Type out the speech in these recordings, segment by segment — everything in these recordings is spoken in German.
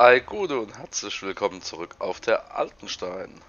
Ei Gute und herzlich willkommen zurück auf der Altenstein.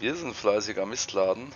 Wir sind fleißig am Mistladen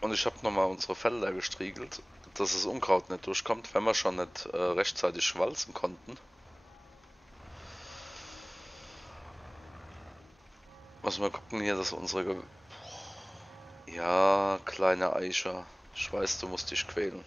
und ich habe nochmal unsere Felder gestriegelt, dass das Unkraut nicht durchkommt, wenn wir schon nicht äh, rechtzeitig schwalzen konnten. Muss mal gucken hier, dass unsere... Ge ja, kleine Eicher. Ich weiß, du musst dich quälen.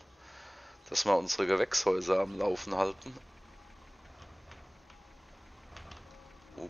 Dass wir unsere Gewächshäuser am Laufen halten. Oh.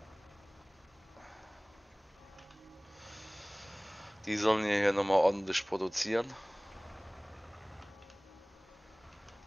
Die sollen hier nochmal ordentlich produzieren.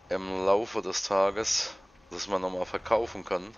Im Laufe des Tages, dass man nochmal verkaufen kann.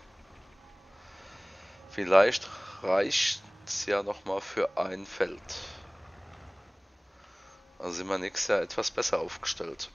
Vielleicht reicht es ja nochmal für ein Feld. Also sind wir nächstes Jahr etwas besser aufgestellt.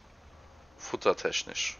Futtertechnisch.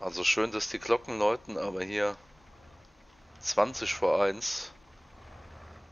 Also schön, dass die Glocken läuten, aber hier 20 vor 1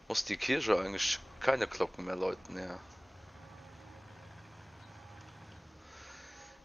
muss die Kirche eigentlich keine Glocken mehr läuten, ja.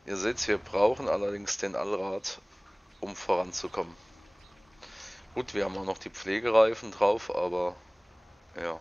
Ihr seht, wir brauchen allerdings den Allrad, um voranzukommen. Gut, wir haben auch noch die Pflegereifen drauf, aber ja.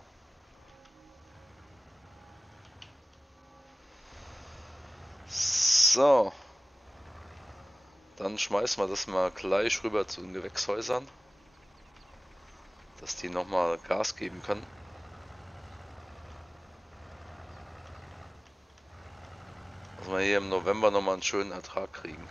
So. Dann schmeißen wir das mal gleich rüber zu den Gewächshäusern. Dass die nochmal Gas geben können. dass wir hier im November nochmal einen schönen Ertrag kriegen.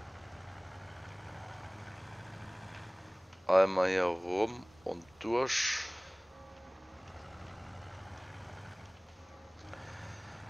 Einmal hier rum und durch.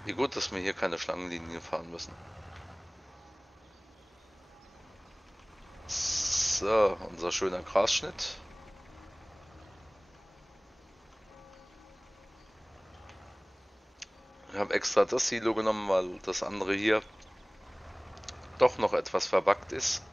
Wie gut, dass wir hier keine Schlangenlinien fahren müssen. So, unser schöner Grasschnitt. Ich habe extra das Silo genommen, weil das andere hier doch noch etwas verbackt ist.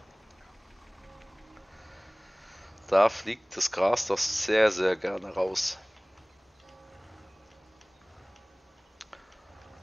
Da fliegt das Gras doch sehr, sehr gerne raus.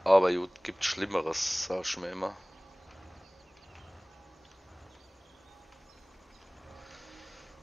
Aber gut, gibt Schlimmeres, sag ich mir immer.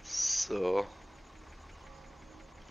So.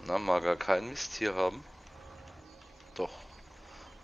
Na, mag er keinen Mist hier haben? Doch.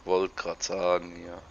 Wollt grad sagen, ja.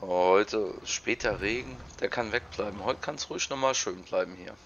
heute später Regen, der kann wegbleiben. Heute kann es ruhig nochmal schön bleiben hier.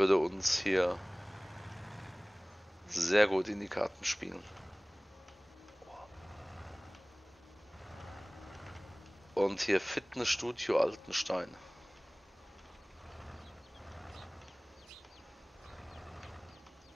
Würde uns hier sehr gut in die Karten spielen. Und hier Fitnessstudio Altenstein.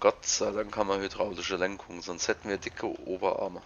Gott sei Dank haben wir hydraulische Lenkung, sonst hätten wir dicke Oberarme.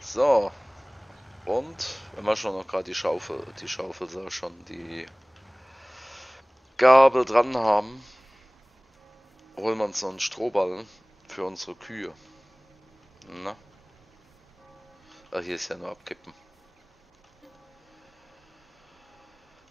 So. Und, wenn wir schon noch gerade die Schaufel, die Schaufel sah schon, die Gabel dran haben, holen wir uns so einen Strohballen für unsere Kühe. Na? Ah, hier ist ja nur abkippen.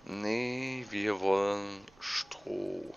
Nee, wir wollen Stroh.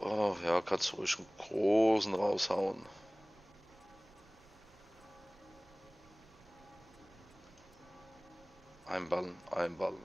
Oh, ja, kannst du ruhig einen großen raushauen. Einballen, einballen.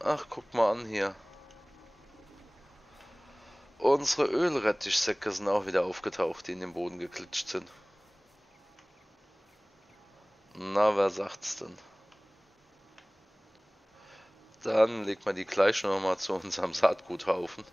Ach, guck mal an hier. Unsere Ölrettichsäcke sind auch wieder aufgetaucht, die in den Boden geklitscht sind. Na, wer sagt's denn? Dann legt man die gleich noch mal zu unserem Saatguthaufen.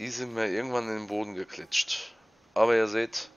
Die sind mir irgendwann in den Boden geklitscht. Aber ihr seht,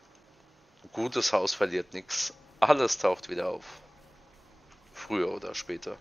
gutes Haus verliert nichts. Alles taucht wieder auf. Früher oder später.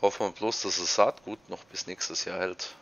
Hoffen wir bloß, dass das Saatgut noch bis nächstes Jahr hält.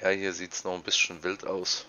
Ja, hier sieht es noch ein bisschen wild aus.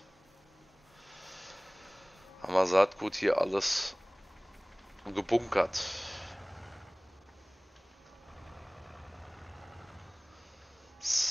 Haben wir Saatgut hier alles gebunkert.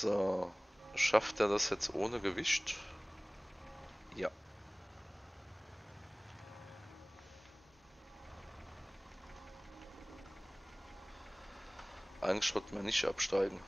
So, schafft er das jetzt ohne Gewicht? Ja. Eigentlich wird man nicht absteigen.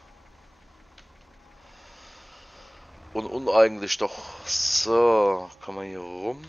Und uneigentlich doch. So, kann man hier rum.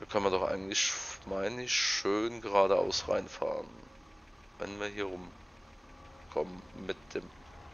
Da kann man doch eigentlich, meine ich, schön geradeaus reinfahren. Wenn wir hier rumkommen mit dem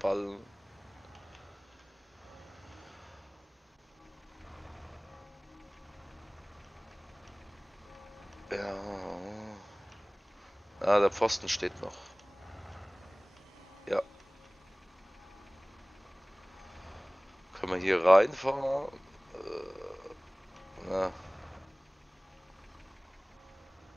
Ball. Ja. Ah, der Pfosten steht noch. Ja. Können wir hier reinfahren? Äh, na.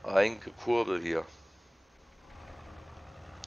Ein Gekurbel hier.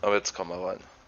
Aber jetzt kann man rein.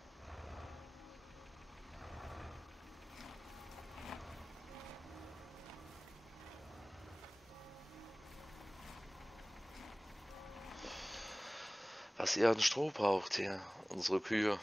Was ihr an Stroh braucht hier, unsere Kühe.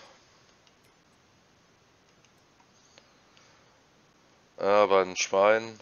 Aber ein Schwein,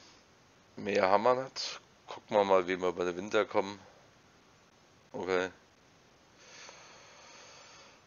mehr haben wir nicht. Gucken wir mal, wie wir bei der Winter kommen. Okay.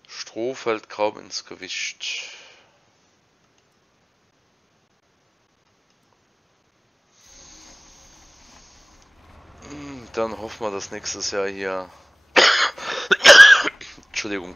Stroh fällt kaum ins Gewicht. Hm, dann hoffen wir, dass nächstes Jahr hier... Entschuldigung.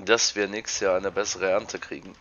Dass wir nächstes Jahr eine bessere Ernte kriegen.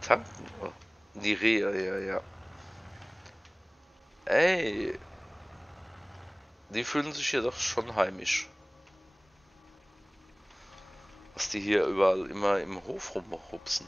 tanken. Die Rehe, ja, ja. Ey. Die fühlen sich hier doch schon heimisch. Die hier überall immer im Hof rumhupsen.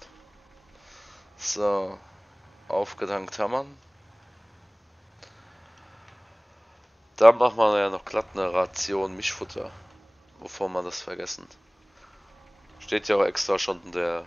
So. Aufgedankt haben Da machen wir ja noch glatt eine Ration Mischfutter. Bevor wir das vergessen. Steht ja auch extra schon der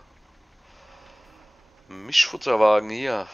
Mischfutterwagen hier.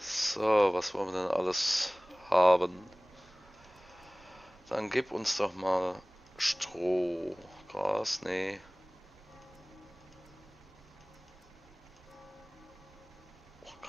So, was wollen wir denn alles haben? Dann gib uns doch mal Stroh. Gras, nee.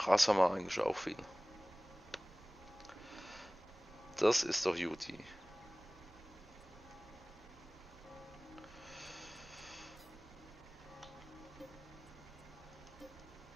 Gras haben wir eigentlich auch viel. Das ist doch Juti.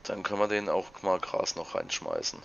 Dann können wir den auch mal Gras noch reinschmeißen.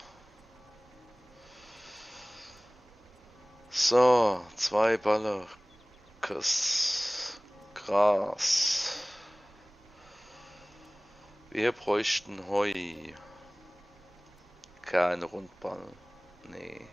So, zwei Ballerkes. Gras. Wir bräuchten Heu. Kein Rundball. Nee.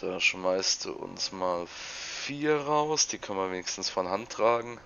Da schmeißt du uns mal vier raus. Die können wir wenigstens von Hand tragen.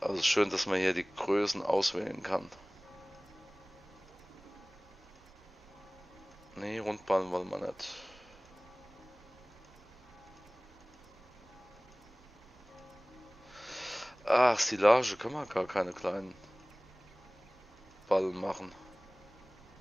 Also schön, dass man hier die Größen auswählen kann. Nee, Rundballen wollen wir nicht. Ach, Silage kann man gar keine kleinen Ballen machen.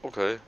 Okay.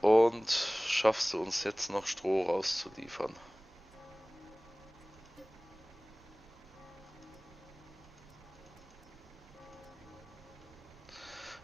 Und schaffst du uns jetzt noch Stroh rauszuliefern?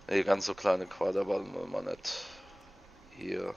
Ne, ganz so kleine Quaderballen wollen wir nicht. Hier.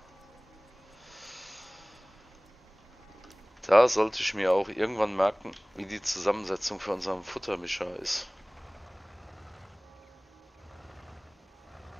Da sollte ich mir auch irgendwann merken, wie die Zusammensetzung für unseren Futtermischer ist.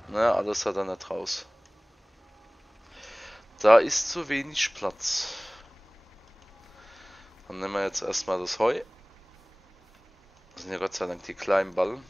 Na, alles hat er nicht raus. Da ist zu wenig Platz. Dann nehmen wir jetzt erstmal das Heu. Das sind ja Gott sei Dank die kleinen Ballen.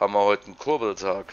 Haben wir heute einen Kurbeltag.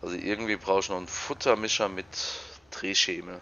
Also irgendwie brauche ich noch einen Futtermischer mit Drehschemel.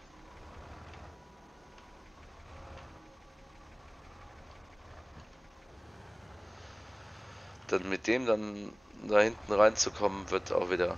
Dann mit dem dann da hinten reinzukommen, wird auch wieder...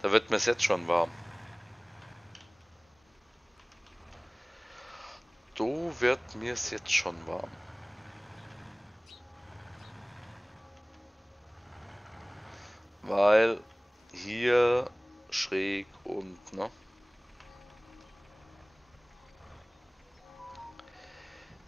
Da wird mir es jetzt schon warm. So wird mir es jetzt schon warm. Weil hier schräg und, ne?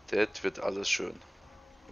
Das wird alles schön.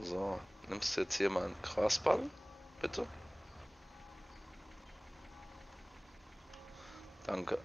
So, nimmst du jetzt hier mal einen Grasball, bitte? Danke.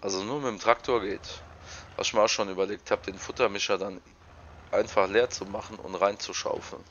Also nur mit dem Traktor geht. Was ich mir auch schon überlegt habe, den Futtermischer dann einfach leer zu machen und reinzuschaufeln.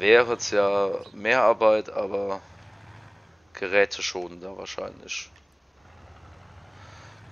Wäre jetzt ja mehr Arbeit, aber geräteschonender wahrscheinlich.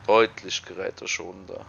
Deutlich geräteschonender.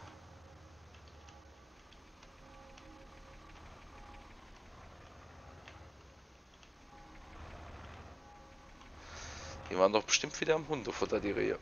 Die waren doch bestimmt wieder am Hundefutter, die Rehe.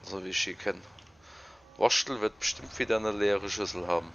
So wie ich sie kenne. Waschtel wird bestimmt wieder eine leere Schüssel haben.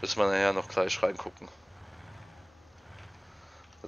Müssen wir nachher noch gleich reingucken.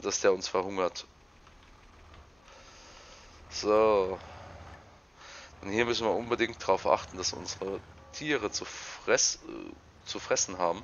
Dass der uns verhungert. So. Und hier müssen wir unbedingt darauf achten, dass unsere Tiere zu, fress, äh, zu fressen haben.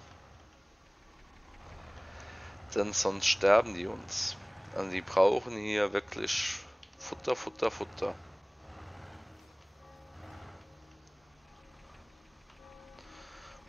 Denn sonst sterben die uns. Also die brauchen hier wirklich Futter, Futter, Futter.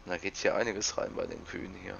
Und da geht hier einiges rein bei den Kühen hier.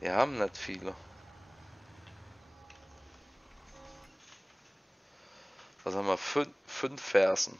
Wir haben nicht viele. Was haben wir? Fün fünf Fersen.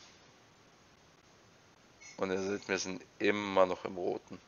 Und ihr seht, wir sind immer noch im Roten.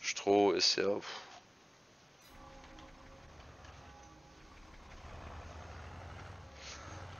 Stroh ist ja...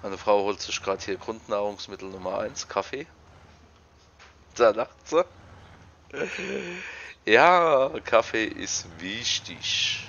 Meine Frau holt sich gerade hier Grundnahrungsmittel Nummer 1, Kaffee. Da lacht sie. Ja, Kaffee ist wichtig.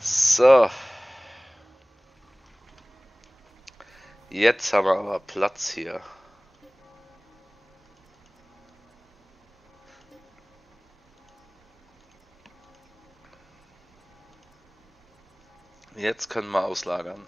So. Jetzt haben wir aber Platz hier. Jetzt können wir auslagern.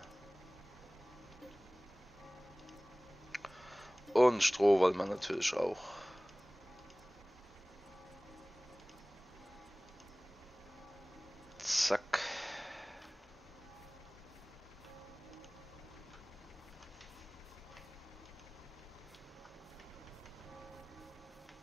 Und Stroh wollen wir natürlich auch. Zack.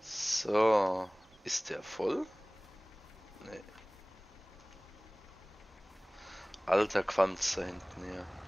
So, ist der voll? Nee. Alter Quanz da hinten hier.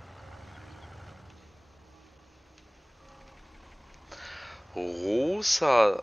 Rosa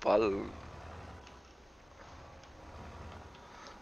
Ball.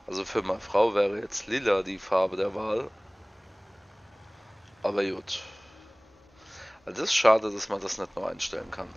Also für meine Frau wäre jetzt lila die Farbe der Wahl. Aber gut. Also das ist schade, dass man das nicht nur einstellen kann.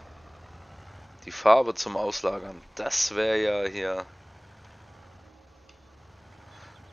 Die Farbe zum Auslagern, das wäre ja hier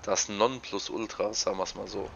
das Nonplusultra, sagen wir es mal so.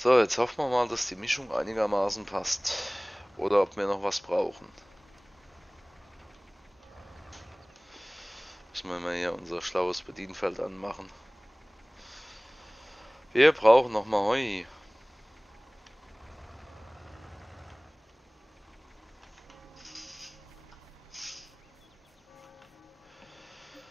So, jetzt hoffen wir mal, dass die Mischung einigermaßen passt. Oder ob wir noch was brauchen. Müssen wir mal hier unser schlaues Bedienfeld anmachen. Wir brauchen noch mal Heu.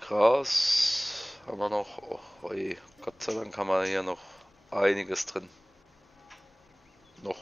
Gras haben wir noch. Oh, Heu. Gott sei Dank haben wir hier noch einiges drin. Noch.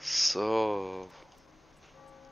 So.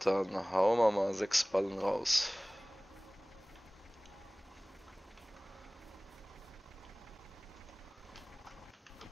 Dann hauen wir mal sechs Ballen raus.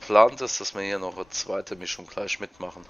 geplant ist, dass wir hier noch eine zweite Mischung gleich mitmachen.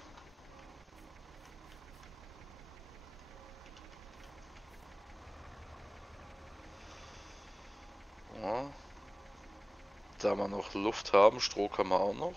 Da wir noch Luft haben, Stroh kann man auch noch.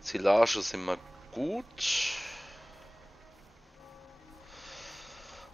Silage sind wir gut.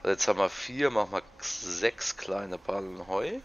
Jetzt haben wir vier, machen wir sechs kleine Ballen Heu.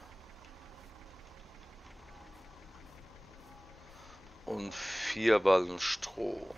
Und vier Ballen Stroh.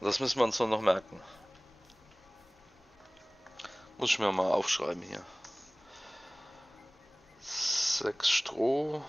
Das müssen wir uns noch merken. Muss ich mir mal aufschreiben hier. Sechs Stroh,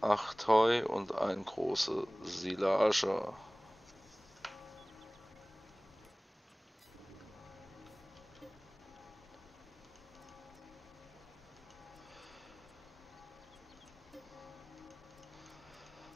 acht Heu und ein große Silage.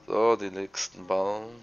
So, die nächsten Ballen.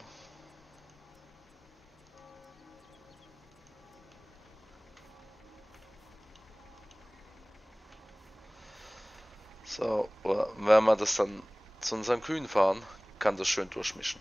Wenn wir das dann zu unseren Kühen fahren, kann das schön durchmischen.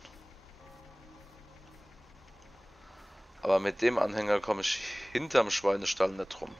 Aber mit dem Anhänger komme ich hinterm Schweinestall nicht rum.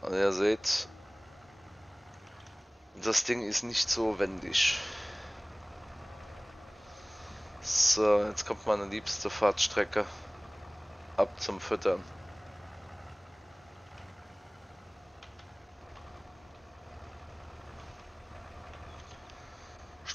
Also ihr seht, das Ding ist nicht so wendig. So, jetzt kommt meine liebste Fahrtstrecke ab zum Füttern.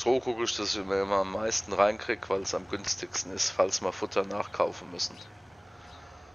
Stroh gucke ich, dass ich mir immer am meisten reinkriege, weil es am günstigsten ist, falls wir Futter nachkaufen müssen.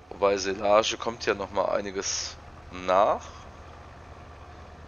Wobei Silage kommt ja noch mal einiges nach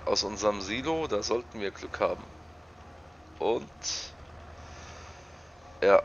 aus unserem Silo, da sollten wir Glück haben. Und ja.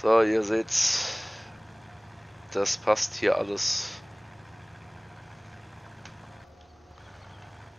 So, ihr seht's. Das passt hier alles.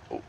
Oh.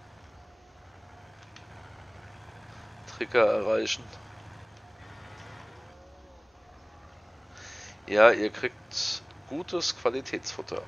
Trigger erreichen. Ja, ihr kriegt gutes Qualitätsfutter.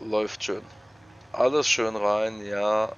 Läuft schön. Alles schön rein, ja.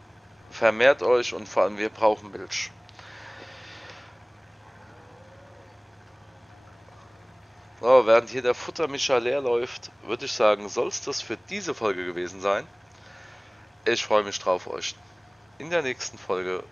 Vermehrt euch und vor allem wir brauchen Milch. So, während hier der Futtermischer leer läuft, würde ich sagen, soll es das für diese Folge gewesen sein. Ich freue mich drauf, euch in der nächsten Folge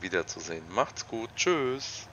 wiederzusehen. Macht's gut, tschüss.